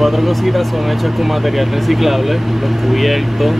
cuatro cositas son hechas con material reciclable, los cubiertos,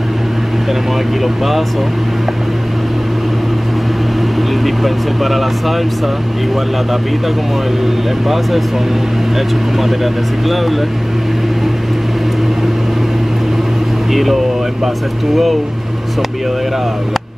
tenemos aquí los vasos, el dispenser para la salsa, igual la tapita como el envase son hechos con material reciclable y los envases to go son biodegradables.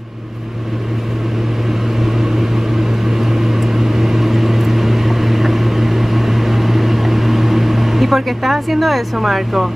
Por qué estás haciendo eso, Marco?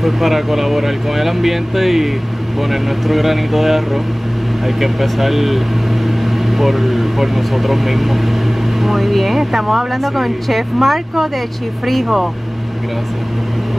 Pues para colaborar con el ambiente y poner nuestro granito de arroz, hay que empezar por, por nosotros mismos. Muy bien, estamos hablando Sí. con Chef Marco de Chifrijo. Gracias.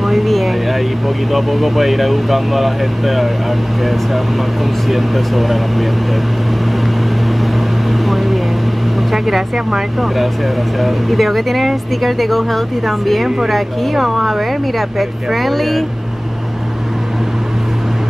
Muy bien. ahí poquito a poco pues ir educando a la gente a, a que sean más conscientes sobre el ambiente. Muchas gracias, Marco. Gracias, gracias. Y veo que tienes el sticker de Go Healthy también Sí, por aquí. claro. Vamos a ver, mira, pet Hay friendly.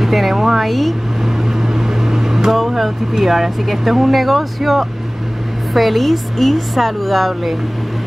Y tenemos ahí Go Healthy PR. Así que esto es un negocio feliz y saludable.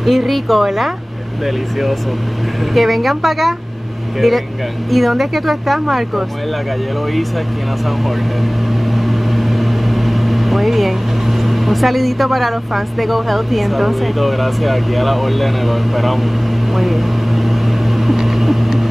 Y rico, ¿verdad? Delicioso. Que vengan para acá. Que Dile- vengan. ¿Y dónde es que tú estás, Marcos? Como en la calle Loíza, esquina San Jorge. Un saludito para los fans de Go Healthy entonces. Un saludito, gracias. Aquí a la orden, lo esperamos. Muy bien.